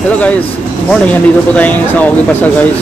Hello guys, morning. Nandito po tayo sa Ogi Pasar guys.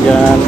Yan.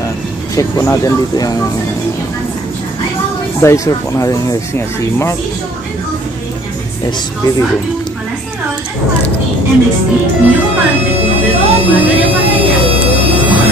Yan. Check po natin dito yung dicer po natin guys nga si Mark Espiritu. MSD, new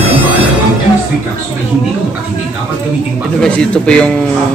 Ganyan Ito guys, ito po yung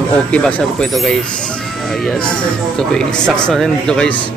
okay basar po ito guys. Ah, yes. Ito po yung socks natin dito guys.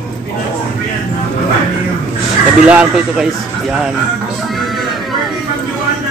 Kabilaan po ito guys. Yan.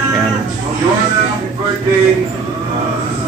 Yan.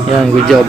Yan, good job.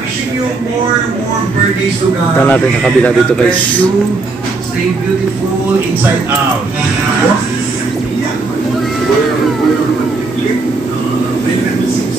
Ito natin sa kabila dito guys. Stay beautiful inside out.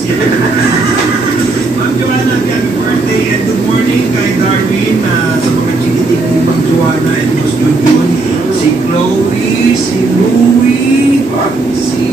Ma'am Joanna, happy birthday and good morning kay Darwin na sa mga chikitik ni Ma'am Joanna and Mas Junjun, si Chloe, si Louie, si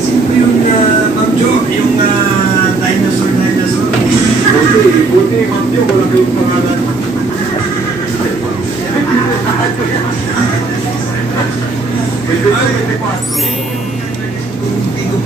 sino yung uh, Ma'am Jo, yung uh, dinosaur dinosaur. Buti, buti Ma'am Jo, wala kayong pangalan. Hindi ko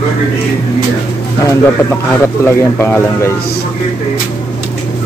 pwede Ayan, dapat nakaharap talaga yung pangalan guys.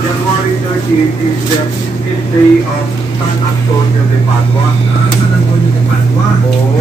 January 30 is the fifth day of San Antonio de Padua. San Antonio de Padua? Oo.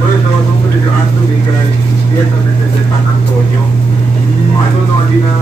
Well, so, so, dito ato because yes, ano sa San Antonio. I don't know, di na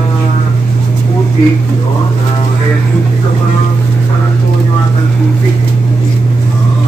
putik, no? Kaya putik ka pa ng San Antonio at ang putik.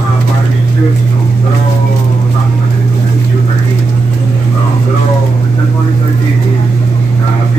Ah, parish church, no? Pero, tapos na rin yung video na rin. Ah, Pero, January 30 is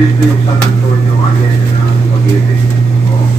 day of San Antonio again, uh, Spaghetti. Oh.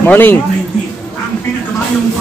Morning!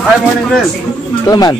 Hi, morning, guys. Ito naman.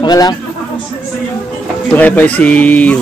Okay lang. Ito kayo pa si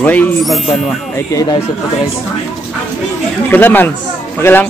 Ray Magbanwa. Ay kaya dahil sa ito guys. Ito naman. Okay lang.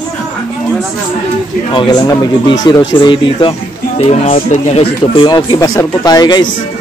Okay lang na. Medyo busy daw si Ray dito. Ito yung outlet niya guys. Ito po yung okay. Basar po tayo guys.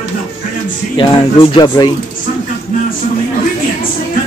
Yan. Good job Ray.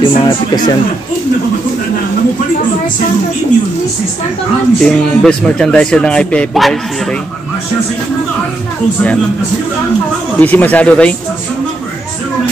Yung mga pikasen. Ito yung best merchandiser ng IPF guys. Si Ray. Yan. Busy masyado Ray.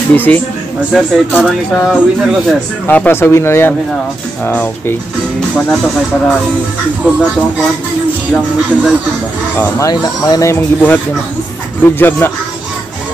Busy. Ah, sir, kay para ni sa winner ko, sir. Ah, para sa winner yan. Oh. Ah, okay. Ikuha na to kay para i-improve na to ang kuhan. Ilang merchandising ba? Ah, may na, may na yung gibuhat niyo. Good job na.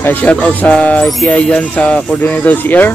Ay, shout out sa IPI dyan sa coordinator si Air.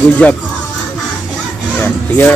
Good job. Yan, sige.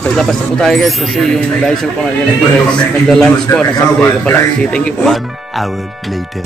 So, labas na po tayo guys kasi yung license po natin nandito guys. Nagda-lunch po, nasa Buday ka pala. Sige, thank you po. One hour later.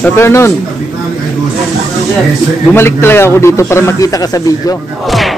Afternoon. Bumalik talaga ako dito para makita ka sa video.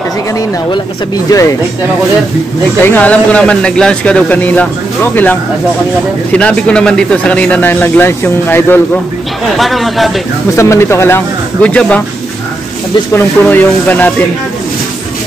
Kasi kanina, wala ka sa video eh. Next time ako, sir. Next Kaya nga alam ko naman nag-lunch ka daw kanina. Pero okay lang. Sinabi ko naman dito sa kanina na nag-lunch yung idol ko. Paano masabi? Musta man dito ka lang? Good job ha. At least punong-puno yung ka natin.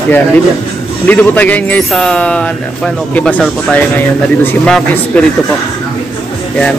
Yan, dito. Dito po tayo ngayon sa ano, okay, Bazar po tayo ngayon. Nandito si Mark Espiritu po. Yan.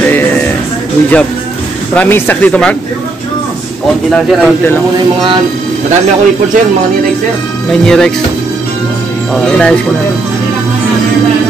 Eh, good job. Maraming stock dito, Mark. Konti lang, sir. Konti lang. muna yung mga... Madami ako report, sir. Mga nirex, sir. May Nirex. Oh, inayos ko na.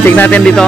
Check natin dito.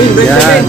Yan.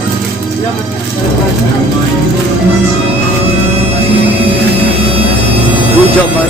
Good job, Mark.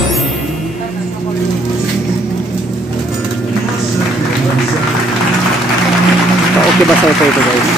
Okay ba sa ito ito guys?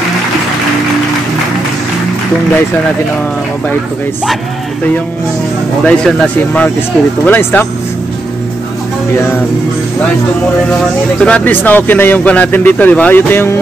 Itong Dyson natin na mabait to guys. Ito yung Dyson na si Mark Espiritu. Wala stock? Yan. So at least na okay na yung kuha natin dito, di ba? Ito yung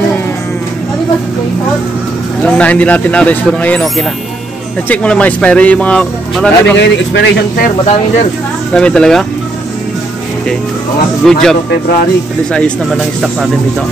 yung na hindi natin na-arrange pero ngayon okay na. Na-check mo lang mga expiry, yung mga marami bang ngayon expiration, sir. Madami, sir. Marami talaga? Okay. Good job. February. At least ayos naman ang stock natin dito.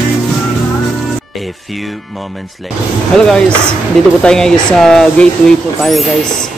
A few moments later. Hello guys, dito po tayo ngayon sa gateway po tayo guys.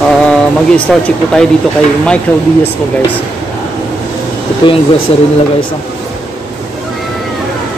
Uh, mag-start check po tayo dito kay Michael Diaz po guys. Ito yung grocery nila guys. Oh.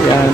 Yan.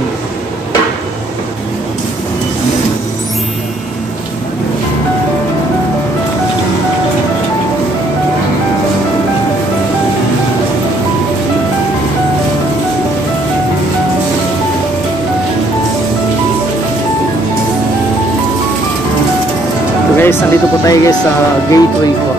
Nandito po tayo guys sa gateway po.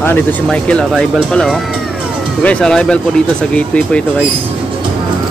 Ah, dito si Michael, arrival pala oh. So guys, arrival po dito sa gateway po ito guys.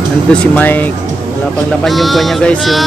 Nandito si Mike. Wala pang laman yung kanya guys, yung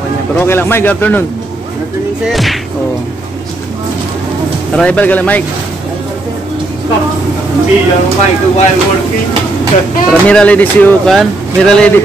kanya. Pero okay lang, Mike, good afternoon. Afternoon, sir. Oh. Arrival ka lang, Mike. Bilang Michael while working. Para mira lady siyo kan, mira yung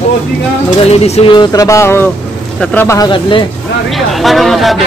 bossing ah. mira lady siyo trabaho. Tatrabaho kadle. Paano masabi?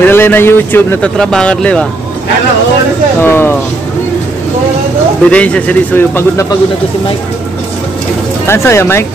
Mira lady na YouTube na tatrabaho kadle ba? Sir. Oh. Bidensya siya di suyo. Pagod na pagod na to si Mike. Kanso ya Mike?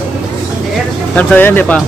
Kanso yan, di pa?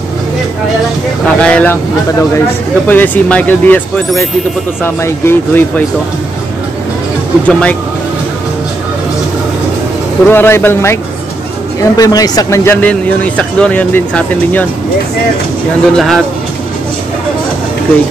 Kakaya lang. Di pa daw guys. Ito po guys si Michael Diaz po. Ito guys dito po to sa may gateway po ito. Good job Mike. Puro arrival Mike. Yan po yung mga isak nandyan din. Yun yung isak doon. Yun din sa atin din yun. Yes, sir. Yan doon lahat. Okay.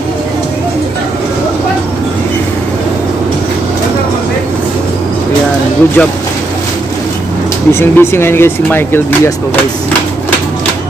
Ayan, good job. Busy-busy ngayon guys si Michael Diaz po guys.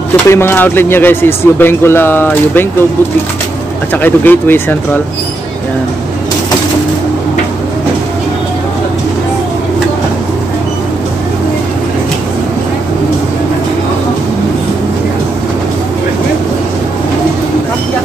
Ito po yung mga outlet niya guys is Yubenko La, Yubenko Boutique at saka ito Gateway Central. Ayan.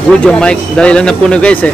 Good job Mike. Dahil lang na puno guys eh.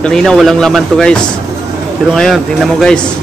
Kanina walang laman to guys. Pero ngayon, tingnan mo guys.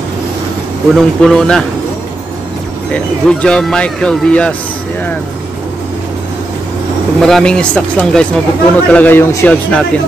Punong-puno na. Eh, Good job Michael Diaz. Yan. Pag maraming stocks lang guys, mapupuno talaga yung shelves natin.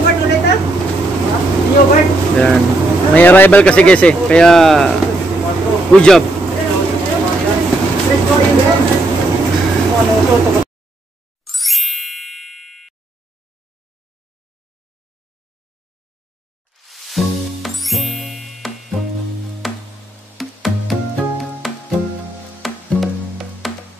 Yan. May arrival kasi guys eh. Kaya good job.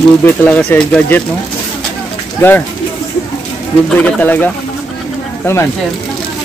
Gulbe talaga sa gadget, no? Gar, gulbe ka talaga. Talman,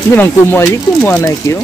hindi man kumuha, di kumuha na iki, oh.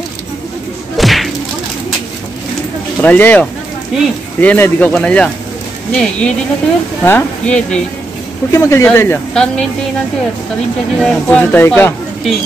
Paralya. Sí, Hindi na, di ka kanalya. Ne, yedi na sir. Ha? Yedi. Huwag kayo magkaliadal ah. Tan maintenance sir. Talinsya sila. Ang puso tayo ka. Sig.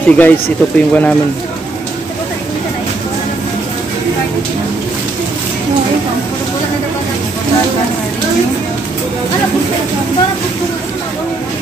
Okay guys, ito po yung namin.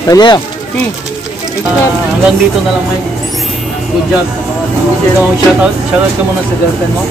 Talyo. Sig. Uh, ah, hanggang dito na lang may. Good job. So, shoutout, shoutout ka muna sa girlfriend mo.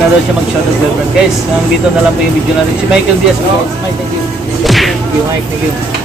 Meron siya mag-shoutout girlfriend. Guys, hanggang dito na lang po yung video natin. Si Michael Diaz. Mike, thank you. Thank you, Mike. Thank you.